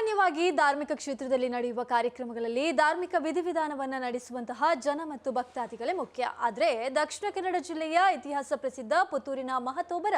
ಸಾಮಾನ್ಯವಾಗಿ ಧಾರ್ಮಿಕ ಕ್ಷೇತ್ರದಲ್ಲಿ ನಡೆಯುವ ಕಾರ್ಯಕ್ರಮಗಳಲ್ಲಿ ಧಾರ್ಮಿಕ ವಿಧಿವಿಧಾನವನ್ನು ನಡೆಸುವಂತಹ ಜನ ಮತ್ತು ಭಕ್ತಾದಿಗಳೇ ಮುಖ್ಯ. ಆದರೆ ದಕ್ಷಿಣ ಕನ್ನಡ ಜಿಲ್ಲೆಯ ಇತಿಹಾಸ ಪ್ರಸಿದ್ಧ ಪುತ್ತೂರಿನ ಮಹತೋಬರ,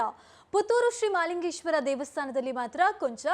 ಪುತ್ತೂರು ಶ್ರೀ ಮಾಲಿಂಗೇಶ್ವರ ದೇವಸ್ಥಾನದಲ್ಲಿ ಮಾತ್ರ ಕೊಂಚ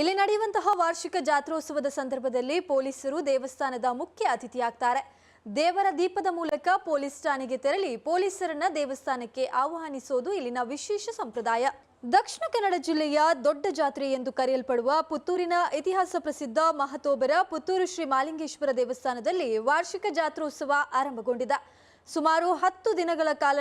ಇಲ್ಲಿ ನಡೆಯುವಂತಹ ವಾರ್ಷಿಕ ಜಾತ್ರೋತ್ಸವದ ಸಂದರ್ಭದಲ್ಲಿ ಪೊಲೀಸರು ದೇವಸ್ಥಾನದ ಮುಖ್ಯ ಅತಿಥಿಯಾಗ್ತಾರೆ. ದೇವರ ದೀಪದ ಮೂಲಕ ಪೊಲೀಸ್ ಠಾಣೆಗೆ ತೆರಳಿ ಪೊಲೀಸರನ್ನ ದೇವಸ್ಥಾನಕ್ಕೆ ಆಹ್ವಾನಿಸೋದು ಇಲ್ಲಿನ ವಿಶೇಷ ಸಂಪ್ರದಾಯ. ದಕ್ಷಿಣ ಕನ್ನಡ ಜಿಲ್ಲೆಯ ದೊಡ್ಡ ಜಾತ್ರೆ ಎಂದು ಕರೆಯಲ್ಪಡುವ ಪುತ್ತೂರಿನ ಇತಿಹಾಸ ಪ್ರಸಿದ್ಧ ಮಹತೋಬರ ಪುತ್ತೂರು ಶ್ರೀ ಮಾಲಿಂಗೇಶ್ವರ ದೇವಸ್ಥಾನದಲ್ಲಿ ವಾರ್ಷಿಕ ಜಾತ್ರೋತ್ಸವ ಆರಂಭಗೊಂಡಿದೆ. ಸುಮಾರು ಹತ್ತು ದಿನಗಳ ಕಾಲ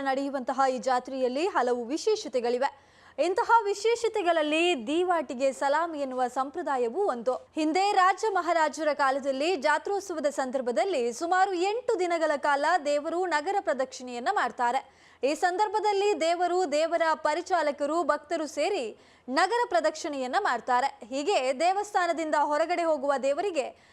ನಡೆಯುವಂತಹ ಈ ಜಾತ್ರೆಯಲ್ಲಿ ಹಲವು ವಿಶೇಷತೆಗಳಿವೆ. ಇಂತಹ ವಿಶೇಷತೆಗಳಲ್ಲಿ ದೀವಾಟಿಗೆ ಸಲಾಮಿ ಎನ್ನುವ ಸಂಪ್ರದಾಯವೂ ಒಂದು. ಹಿಂದೆ ರಾಜ ಮಹಾರಾಜರ ಕಾಲದಲ್ಲಿ ಜಾತ್ರೋತ್ಸವದ ಸಂದರ್ಭದಲ್ಲಿ ಸುಮಾರು ಎಂಟು ದಿನಗಳ ಕಾಲ ದೇವರು ನಗರ ಪ್ರದಕ್ಷಿಣೆಯನ್ನ ಮಾಡ್ತಾರೆ. ಈ ಸಂದರ್ಭದಲ್ಲಿ ದೇವರು ದೇವರ ಪರಿಚಾಲಕರು ಭಕ್ತರು ಸೇರಿ ನಗರ ಪ್ರದಕ್ಷಿಣೆಯನ್ನ ಮಾಡ್ತಾರೆ. ಹೀಗೆ ದೇವಸ್ಥಾನದಿಂದ ಹೊರಗಡೆ ಹೋಗುವ ದೇವರಿಗೆ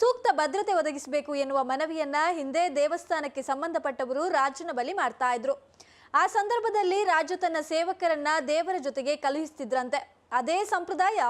ಸೂಕ್ತ ಭದ್ರತೆ ಒದಗಿಸಬೇಕು ಎನ್ನುವ ಮನವಿಯನ್ನ ಹಿಂದೆ ದೇವಸ್ಥಾನಕ್ಕೆ ಸಂಬಂಧಪಟ್ಟವರು ರಾಜನ ಬಲಿ ಮಾಡ್ತಾ ಇದ್ರು. ಆ ಸಂದರ್ಭದಲ್ಲಿ ರಾಜು ತನ್ನ ಸೇವಕರನ್ನ ದೇವರ ಜೊತೆಗೆ ಕಳುಹಿಸ್ತಿದ್ರಂತೆ ಅದೇ ಸಂಪ್ರದಾಯ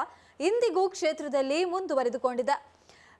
ಇಂದಿಗೂ ಕ್ಷೇತ್ರದಲ್ಲಿ ಮುಂದುವರೆದುಕೊಂಡಿದೆ.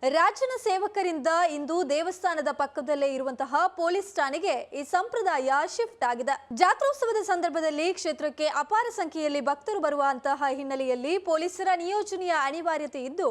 ರಾಜನ ಸೇವಕರಿಂದ ಇಂದು ದೇವಸ್ಥಾನದ ಪಕ್ಕದಲ್ಲೇ ಇರುವಂತಹ ಪೊಲೀಸ್ ಠಾಣೆಗೆ ಈ ಸಂಪ್ರದಾಯ ಶಿಫ್ಟ್ ಆಗಿದೆ. ಜಾತ್ರೋತ್ಸವದ ಸಂದರ್ಭದಲ್ಲಿ ಕ್ಷೇತ್ರಕ್ಕೆ ಅಪಾರ ಸಂಖ್ಯೆಯಲ್ಲಿ ಭಕ್ತರು ಬರುವಂತಹ ಹಿನ್ನೆಲೆಯಲ್ಲಿ ಪೊಲೀಸರ ನಿಯೋಜನೆಯ ಅನಿವಾರ್ಯತೆ ಇದ್ದು,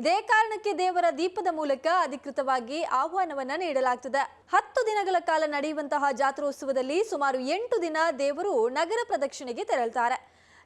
ಇದೇ ಕಾರಣಕ್ಕೆ ದೇವರ ದೀಪದ ಮೂಲಕ ಅಧಿಕೃತವಾಗಿ ಆಹ್ವಾನವನ್ನ ನೀಡಲಾಗ್ತದೆ. ಹತ್ತು ದಿನಗಳ ಕಾಲ ನಡೆಯುವಂತಹ ಜಾತ್ರೋತ್ಸವದಲ್ಲಿ ಸುಮಾರು ಎಂಟು ದಿನ ದೇವರು ನಗರ ಪ್ರದಕ್ಷಿಣೆಗೆ ತೆರಳ್ತಾರೆ.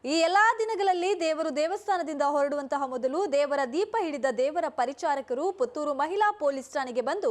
ಈ ಎಲ್ಲಾ ದಿನಗಳಲ್ಲಿ ದೇವರು ದೇವಸ್ಥಾನದಿಂದ ಹೊರಡುವಂತಹ ಮೊದಲು ದೇವರ ದೀಪ ಹಿಡಿದ ದೇವರ ಪರಿಚಾರಕರು ಪುತ್ತೂರು ಮಹಿಳಾ ಪೊಲೀಸ್ ಠಾಣೆಗೆ ಬಂದು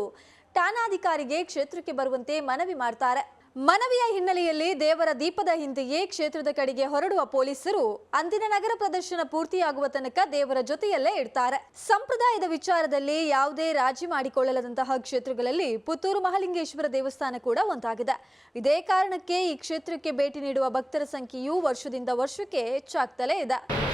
ಠಾಣಾಧಿಕಾರಿಗೆ ಕ್ಷೇತ್ರಕ್ಕೆ ಬರುವಂತೆ ಮನವಿ ಮಾಡ್ತಾರೆ. ಮನವಿಯ ಹಿನ್ನೆಲೆಯಲ್ಲಿ ದೇವರ ದೀಪದ ಹಿಂದೆಯೇ ಕ್ಷೇತ್ರದ ಕಡೆಗೆ ಹೊರಡುವ ಪೊಲೀಸರು ಅಂದಿನ ನಗರ ಪ್ರದರ್ಶನ ಪೂರ್ತಿಯಾಗುವ ತನಕ ದೇವರ ಜೊತೆಯಲ್ಲೇ ಇಡ್ತಾರೆ ಸಂಪ್ರದಾಯದ ವಿಚಾರದಲ್ಲಿ ಯಾವುದೇ ರಾಜಿ ಮಾಡಿಕೊಳ್ಳಲದಂತಹ ಕ್ಷೇತ್ರಗಳಲ್ಲಿ ಪುತ್ತೂರು ಮಹಾಲಿಂಗೇಶ್ವರ ದೇವಸ್ಥಾನ ಕೂಡ ಒಂದಾಗಿದೆ. ಇದೇ ಕಾರಣಕ್ಕೆ ಈ ಕ್ಷೇತ್ರಕ್ಕೆ ಭೇಟಿ ನೀಡುವ ಭಕ್ತರ ಸಂಖ್ಯೆಯು ವರ್ಷದಿಂದ ವರ್ಷಕ್ಕೆ ಹೆಚ್ಚಾಗ್ತಲೇ ಇದೆ.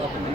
আপনার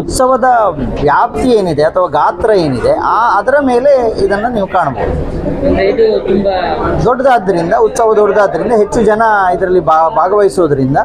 ಉತ್ಸವದ ವ್ಯಾಪ್ತಿ ಏನಿದೆ ಅಥವಾ ಗಾತ್ರ ಏನಿದೆ ಆ ಅದರ ಮೇಲೆ ಇದನ್ನು ನೀವು ಕಾಣಬಹುದು. ಇದು ತುಂಬಾ ದೊಡ್ಡದಾದ್ದರಿಂದ ಉತ್ಸವ ದೊಡ್ಡದಾದ್ದರಿಂದ ಹೆಚ್ಚು ಜನ ಇದರಲ್ಲಿ ಭಾ ಭಾಗವಹಿಸೋದ್ರಿಂದ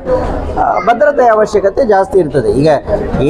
ಭದ್ರತೆಯ ಅವಶ್ಯಕತೆ ಜಾಸ್ತಿ ಇರ್ತದೆ. ಈಗ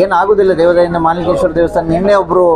ಏನಾಗುದಿಲ್ಲ ದೇವದಯಿಂದ ಮಾಲಿಕೇಶ್ವರ ದೇವಸ್ಥಾನ ನಿನ್ನೆ ಒಬ್ಬರು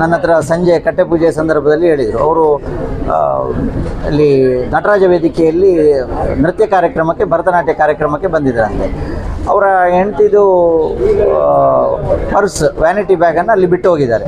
ನನ್ನ ಹತ್ರ ಸಂಜೆ ಕಟ್ಟೆ ಪೂಜೆ ಸಂದರ್ಭದಲ್ಲಿ ಹೇಳಿದರು. ಅವರು ಅಲ್ಲಿ ನಟರಾಜ ವೇದಿಕೆಯಲ್ಲಿ ನೃತ್ಯ ಕಾರ್ಯಕ್ರಮಕ್ಕೆ ಭರತನಾಟ್ಯ ಕಾರ್ಯಕ್ರಮಕ್ಕೆ ಬಂದಿದ್ದರಂತೆ ಅವರ ಹೆಂಡತಿದು ಪರ್ಸ್ ವ್ಯಾನಿಟಿ ಬ್ಯಾಗನ್ನು ಅಲ್ಲಿ ಬಿಟ್ಟು ಹೋಗಿದ್ದಾರೆ.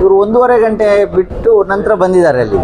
ಇವರು ಒಂದೂವರೆ ಗಂಟೆ ಬಿಟ್ಟು ನಂತರ ಬಂದಿದ್ದಾರೆ ಅಲ್ಲಿ.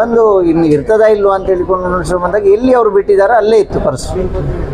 ಬಂದು ಇನ್ನು ಇರ್ತದಾ ಇಲ್ವಾ ಅಂತ ಹೇಳಿಕೊಂಡು ಬಂದಾಗ ಎಲ್ಲಿ ಅವರು ಬಿಟ್ಟಿದ್ದಾರೋ ಅಲ್ಲೇ ಇತ್ತು ಪರ್ಸ್.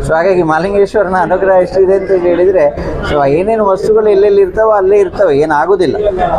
ಸೊ ಹಾಗಾಗಿ ಮಾಲಿಂಗೇಶ್ವರನ ಅನುಗ್ರಹ ಎಷ್ಟಿದೆ ಅಂತ ಹೇಳಿದರೆ ಸೊ ಏನೇನು ವಸ್ತುಗಳು ಎಲ್ಲೆಲ್ಲಿ ಇರ್ತಾವೋ ಅಲ್ಲೇ ಇರ್ತವೆ ಏನಾಗೋದಿಲ್ಲ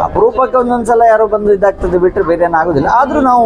ಅಪರೂಪಕ್ಕೆ ಒಂದೊಂದು ಸಲ ಯಾರೋ ಬಂದು ಇದಾಗ್ತದೆ ಬಿಟ್ಟರೆ ಬೇರೆ ಏನಾಗೋದಿಲ್ಲ ಆದರೂ ನಾವು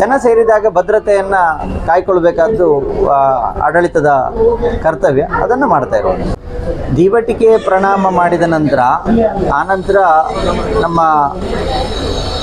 ಜನ ಸೇರಿದಾಗ ಭದ್ರತೆಯನ್ನು ಕಾಯ್ಕೊಳ್ಬೇಕಾದ್ದು ಆಡಳಿತದ ಕರ್ತವ್ಯ. ಅದನ್ನು ಮಾಡ್ತಾ ಇರೋದು. ದೀವಟಿಗೆ ಪ್ರಣಾಮ ಮಾಡಿದ ನಂತರ ಆನಂತರ ನಮ್ಮ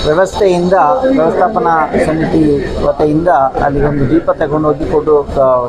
ವ್ಯವಸ್ಥೆಯಿಂದ, ವ್ಯವಸ್ಥಾಪನಾ ಸಮಿತಿ ವತಿಯಿಂದ ಅಲ್ಲಿ ಒಂದು ದೀಪ ತಗೊಂಡು ಹೋಗಿ ಕೊಟ್ಟು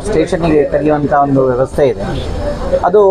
ಸ್ಟೇಷನ್ನಿಗೆ ಕರೆಯುವಂಥ ಒಂದು ವ್ಯವಸ್ಥೆ ಇದೆ. ಅದು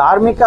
ಧಾರ್ಮಿಕ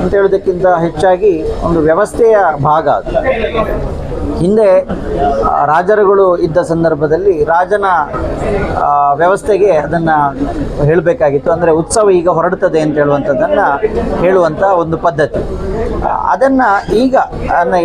ಅಂತ ಹೇಳೋದಕ್ಕಿಂತ ಹೆಚ್ಚಾಗಿ ಒಂದು ವ್ಯವಸ್ಥೆಯ ಭಾಗ ಅದು. ಹಿಂದೆ ರಾಜರುಗಳು ಇದ್ದ ಸಂದರ್ಭದಲ್ಲಿ ರಾಜನ ವ್ಯವಸ್ಥೆಗೆ ಅದನ್ನು ಹೇಳಬೇಕಾಗಿತ್ತು. ಅಂದರೆ ಉತ್ಸವ ಈಗ ಹೊರಡ್ತದೆ ಅಂತ ಹೇಳುವಂಥದ್ದನ್ನು ಹೇಳುವಂಥ ಒಂದು ಪದ್ಧತಿ. ಅದನ್ನು ಈಗ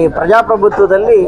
ಈ ಪ್ರಜಾಪ್ರಭುತ್ವದಲ್ಲಿ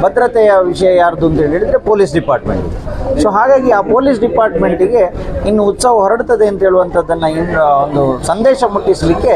ಭದ್ರತೆಯ ವಿಷಯ ಯಾರ್ದು ಅಂತ ಹೇಳಿದರೆ ಪೊಲೀಸ್ ಡಿಪಾರ್ಟ್ಮೆಂಟ್. ಸೊ ಹಾಗಾಗಿ ಆ ಪೊಲೀಸ್ ಡಿಪಾರ್ಟ್ಮೆಂಟಿಗೆ ಇನ್ನು ಉತ್ಸವ ಹೊರಡ್ತದೆ ಅಂತ ಹೇಳುವಂಥದ್ದನ್ನು ಇನ್ನು ಒಂದು ಸಂದೇಶ ಮುಟ್ಟಿಸಲಿಕ್ಕೆ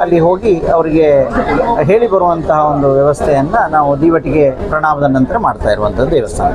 ಅಲ್ಲಿ ಹೋಗಿ ಅವರಿಗೆ ಹೇಳಿ ಬರುವಂತಹ ಒಂದು ವ್ಯವಸ್ಥೆಯನ್ನು ನಾವು ದೀವಟಿಗೆ ಪ್ರಣಾಮದ ನಂತರ ಮಾಡ್ತಾ ಇರುವಂಥದ್ದು ದೇವಸ್ಥಾನ.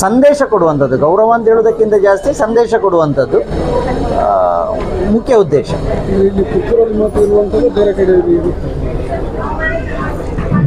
ಸಂದೇಶ ಕೊಡುವಂಥದ್ದು ಗೌರವ ಅಂತ ಹೇಳೋದಕ್ಕಿಂತ ಜಾಸ್ತಿ ಸಂದೇಶ ಕೊಡುವಂಥದ್ದು ಆ, ಮುಖ್ಯ ಉದ್ದೇಶ ಇಲ್ಲಿ ಪುತ್ತೂರಲ್ಲಿ ಮಾತ್ರ ಇರುವಂಥದ್ದು ಬೇರೆ ಕಡೆ ಇರುತ್ತೆ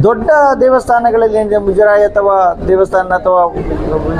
ದೊಡ್ಡ ದೇವಸ್ಥಾನಗಳಲ್ಲಿ ಅಂದರೆ ಮುಜರಾಯಿ ಅಥವಾ ದೇವಸ್ಥಾನ ಅಥವಾ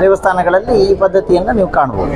ದೇವಸ್ಥಾನಗಳಲ್ಲಿ ಈ ಪದ್ಧತಿಯನ್ನು ನೀವು ಕಾಣ್ಬೋದು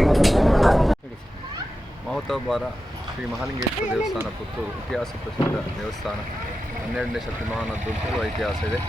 ಮಹತೋಬಾರ ಶ್ರೀ ಮಹಾಲಿಂಗೇಶ್ವರ ದೇವಸ್ಥಾನ ಪುತ್ತೂರು ಇತಿಹಾಸ ಪ್ರಸಿದ್ಧ ದೇವಸ್ಥಾನ. ಹನ್ನೆರಡನೇ ಶತಮಾನದ್ದು ಇತಿಹಾಸ ಇದೆ.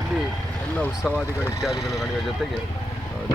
ಇಲ್ಲಿ ಎಲ್ಲ ಉತ್ಸವಾದಿಗಳು ಇತ್ಯಾದಿಗಳು ನಡೆಯುವ ಜೊತೆಗೆ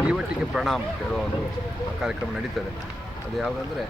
ದೀವಟ್ಟಿಗೆ ಪ್ರಣಾಮ ಹೇಳುವ ಒಂದು ಕಾರ್ಯಕ್ರಮ ನಡೀತದೆ. ಅದು ಯಾವುದಂದರೆ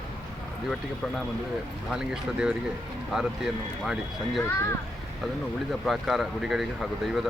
ದೀವಟ್ಟಿಗೆ ಪ್ರಣಾಮ ಅಂದರೆ ಮಹಾಲಿಂಗೇಶ್ವರ ದೇವರಿಗೆ ಆರತಿಯನ್ನು ಮಾಡಿ ಸಂಜೆ ಹೊತ್ತಿಗೆ. ಅದನ್ನು ಉಳಿದ ಪ್ರಾಕಾರ ಗುಡಿಗಳಿಗೆ ಹಾಗೂ ದೈವದ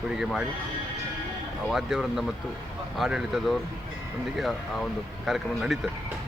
ಗುಡಿಗೆ ಮಾಡಿ ಆ ವಾದ್ಯವೃಂದ ಮತ್ತು ಆಡಳಿತದವರು ಒಂದಿಗೆ ಆ- ಒಂದು ಕಾರ್ಯಕ್ರಮ ನಡೀತದೆ.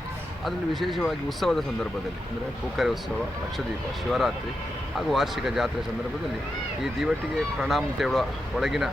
ಅದರಲ್ಲಿ ವಿಶೇಷವಾಗಿ ಉತ್ಸವದ ಸಂದರ್ಭದಲ್ಲಿ, ಅಂದರೆ ಪೂಕರೆ ಉತ್ಸವ, ಲಕ್ಷದೀಪ, ಶಿವರಾತ್ರಿ ಹಾಗೂ ವಾರ್ಷಿಕ ಜಾತ್ರೆ ಸಂದರ್ಭದಲ್ಲಿ ಈ ದಿವಟಿಗೆ ಪ್ರಣಾಮ ತೇಳುವ ಒಳಗಿನ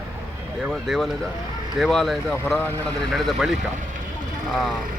ದೇವ ದೇವಾಲಯದ ದೇವಾಲಯದ ಹೊರಾಂಗಣದಲ್ಲಿ ನಡೆದ ಬಳಿಕ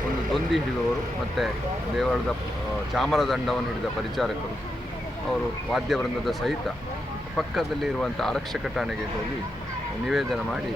ಒಂದು ದೊಂದಿ ಹಿಡಿದವರು ಮತ್ತು ದೇವಾಲಯದ ಚಾಮರದಂಡವನ್ನು ಚಾಮರ ದಂಡವನ್ನು ಹಿಡಿದ ಪರಿಚಾರಕರು ಅವರು ವಾದ್ಯವೃಂದದ ಸಹಿತ ಪಕ್ಕದಲ್ಲಿ ಇರುವಂಥ ಆರಕ್ಷಕ ಠಾಣೆಗೆ ಹೋಗಿ ನಿವೇದನೆ ಮಾಡಿ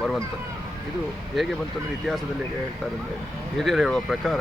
ಬರುವಂಥದ್ದು. ಇದು ಹೇಗೆ ಬಂತಂದರೆ ಇತಿಹಾಸದಲ್ಲಿ ಹೇಳ್ತಾರೆ ಅಂದರೆ ಹಿರಿಯರು ಹೇಳುವ ಪ್ರಕಾರ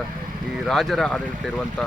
ಈ ರಾಜರ ಆಡಳಿತ ಇರುವಂಥ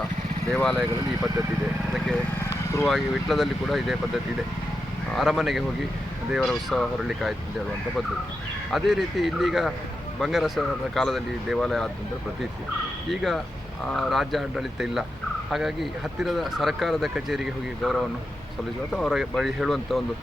ದೇವಾಲಯಗಳಲ್ಲಿ ಈ ಪದ್ಧತಿ ಇದೆ. ಅದಕ್ಕೆ ಶುರುವಾಗಿ ವಿಟ್ಲದಲ್ಲಿ ಕೂಡ ಇದೇ ಪದ್ಧತಿ ಇದೆ. ಅರಮನೆಗೆ ಹೋಗಿ ದೇವರ ಉತ್ಸವ ಹೊರಲಿಕ್ಕಾಯ್ತು ಅಂತ ಹೇಳುವಂಥ ಪದ್ಧತಿ. ಅದೇ ರೀತಿ ಇಲ್ಲೀಗ ಬಂಗಾರಸರ ಕಾಲದಲ್ಲಿ ದೇವಾಲಯ ಆದಂಥ ಪ್ರತೀತಿ. ಈಗ ರಾಜ್ಯ ಆಡಳಿತ ಇಲ್ಲ. ಹಾಗಾಗಿ ಹತ್ತಿರದ ಸರ್ಕಾರದ ಕಚೇರಿಗೆ ಹೋಗಿ ಗೌರವವನ್ನು ಸಲ್ಲಿಸುವ ಅಥವಾ ಅವರ ಬಳಿ ಹೇಳುವಂಥ ಒಂದು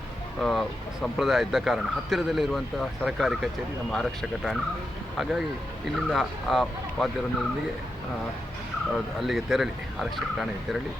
ಸಂಪ್ರದಾಯ ಇದ್ದ ಕಾರಣ ಹತ್ತಿರದಲ್ಲೇ ಇರುವಂಥ ಸರ್ಕಾರಿ ಕಚೇರಿ ನಮ್ಮ ಆರಕ್ಷಕ ಠಾಣೆ. ಹಾಗಾಗಿ ಇಲ್ಲಿಂದ ಆ ಆ, ಅಲ್ಲಿಗೆ ತೆರಳಿ ಆರಕ್ಷಕ ಠಾಣೆಗೆ ತೆರಳಿ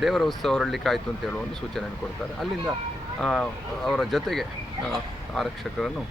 ದೇವರ ಉತ್ಸವ ಹೊರಡ್ಲಿಕ್ಕಾಯಿತು ಅಂತ ಹೇಳುವ ಒಂದು ಸೂಚನೆಯನ್ನು ಕೊಡ್ತಾರೆ. ಅಲ್ಲಿಂದ ಅವರ ಜೊತೆಗೆ ಆರಕ್ಷಕರನ್ನು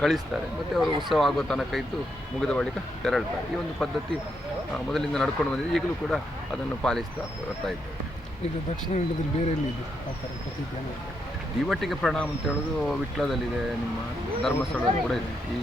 ಕಳಿಸ್ತಾರೆ. ಮತ್ತು ಅವರು ಉತ್ಸವ ಆಗುವ ತನಕ ಇದ್ದು ಮುಗಿದ ಬಳಿಕ ತೆರಳ್ತಾರೆ. ಈ ಒಂದು ಪದ್ಧತಿ ಮೊದಲಿಂದ ನಡ್ಕೊಂಡು ಬಂದಿದೆ. ಈಗಲೂ ಕೂಡ ಅದನ್ನು ಪಾಲಿಸ್ತಾ ಬರ್ತಾ ಇದ್ದೇವೆ. ಈಗ ದಕ್ಷಿಣ ಕನ್ನಡದಲ್ಲಿ ಬೇರೆ ಎಲ್ಲಿದೆ ದಿವಟ್ಟಿಗೆ ಆ ಥರ ಪ್ರತೀತಿ ದೀವಟ್ಟಿಗೆ ಪ್ರಣಾಮ ಅಂತ ಹೇಳೋದು ವಿಟ್ಲದಲ್ಲಿದೆ. ನಿಮ್ಮ ಧರ್ಮಸ್ಥಳದಲ್ಲಿ ಕೂಡ ಇದೆ. ಈ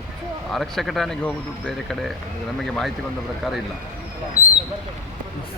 ಆರಕ್ಷಕ ಠಾಣೆಗೆ ಹೋಗೋದು ಬೇರೆ ಕಡೆ ನಮಗೆ ಮಾಹಿತಿ ಬಂದ ಪ್ರಕಾರ ಇಲ್ಲ.